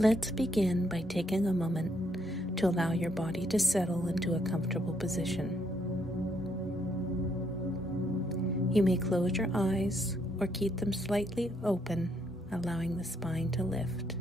Let's begin by taking a moment to allow your body to settle into a comfortable position. You may close your eyes or keep them slightly open, allowing the spine to lift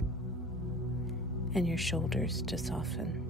and your shoulders to soften.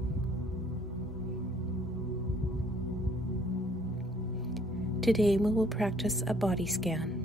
Today we will practice a body scan.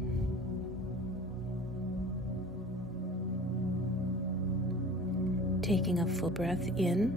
Taking a full breath in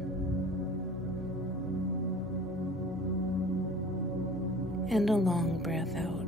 and a long breath out.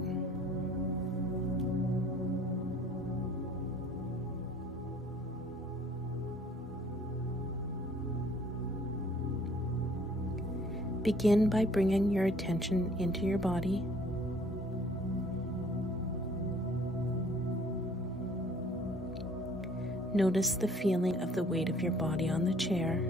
Begin by bringing your attention into your body. Notice the feeling of the weight of your body on the chair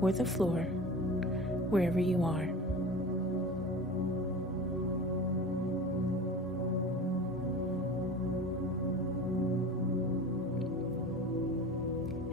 or the floor, wherever you are.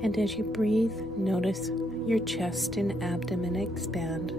And as you breathe, notice your chest and abdomen expand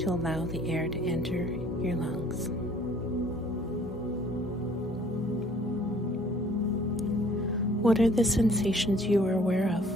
to allow the air to enter your lungs. What are the sensations you are aware of?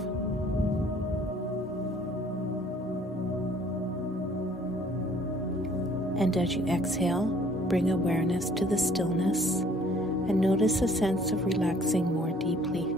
And as you exhale, bring awareness to the stillness and notice a sense of relaxing more deeply.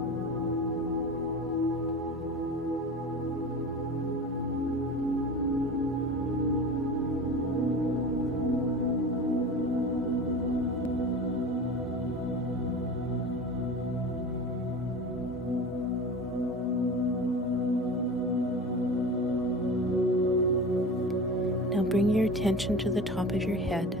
Bring your attention to the top of your head,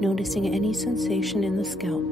noticing any sensation in the scalp.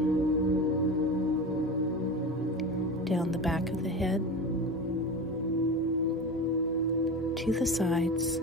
Down the back of the head, to the sides,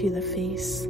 to the face.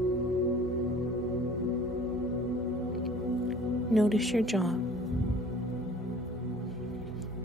Notice your jaw.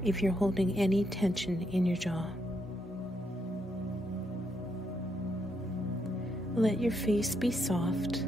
If you're holding any tension in your jaw. Let your face be soft.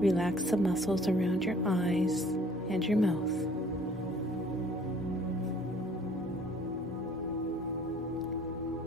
Relax the muscles around your eyes and your mouth.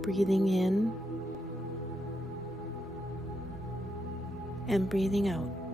Breathing in and breathing out.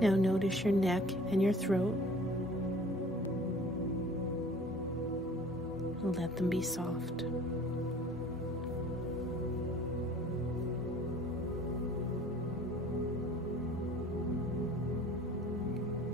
Now notice your neck and your throat. Let them be soft.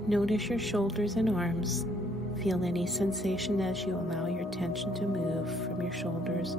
Notice your shoulders and arms. Feel any sensation as you allow your attention to move from your shoulders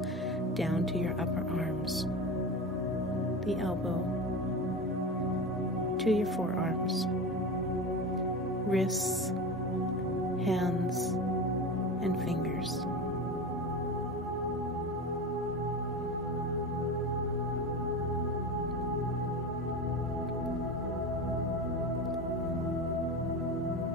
down to your upper arms, the elbow, to your forearms, wrists, hands, and fingers.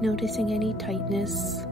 Noticing any tightness,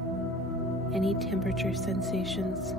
any temperature sensations.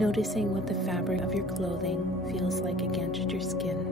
Noticing what the fabric of your clothing feels like against your skin.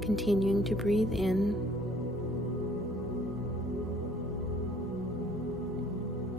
Continuing to breathe in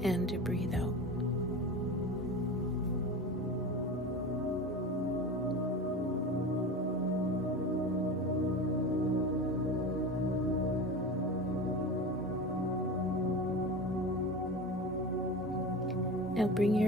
and to breathe out.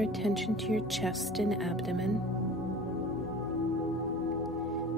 Attention to your chest and abdomen,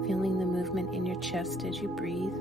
feeling the movement in your chest as you breathe.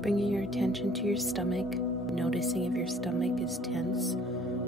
Bringing your attention to your stomach, noticing if your stomach is tense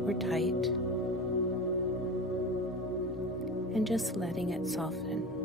or tight, and just letting it soften.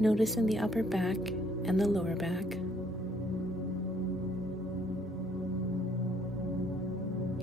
Noticing the upper back and the lower back.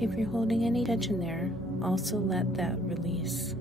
If you're holding any tension there, also let that release.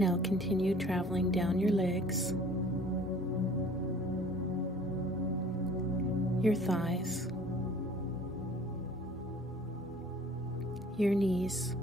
Now continue traveling down your legs, your thighs, your knees,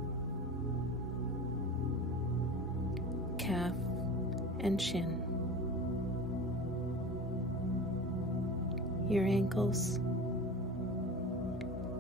calf, and shin, your ankles,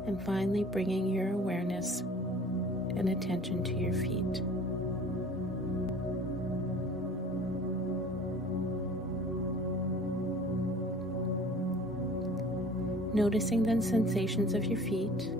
and finally bringing your awareness and attention to your feet. Noticing the sensations of your feet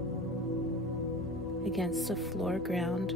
against the floor ground.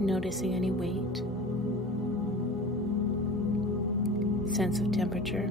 Noticing any weight, sense of temperature,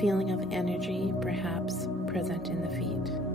feeling of energy perhaps present in the feet.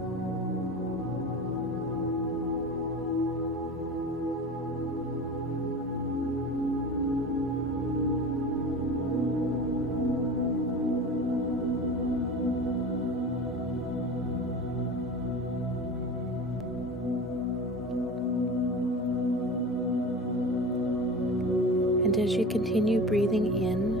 And as you continue breathing in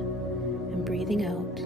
and breathing out,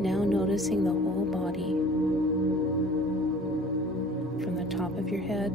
now noticing the whole body from the top of your head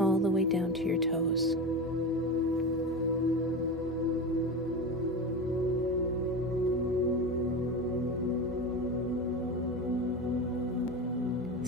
all the way down to your toes.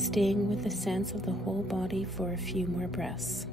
Staying with the sense of the whole body for a few more breaths.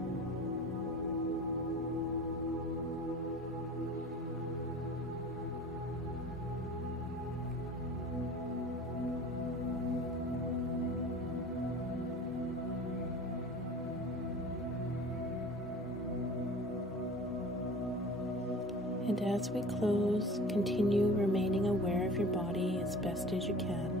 And as we close, continue remaining aware of your body as best as you can.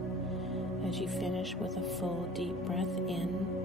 As you finish with a full deep breath in